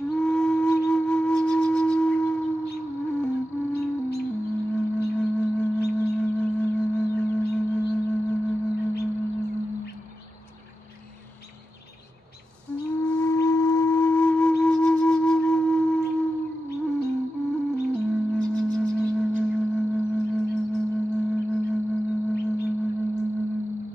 Mm.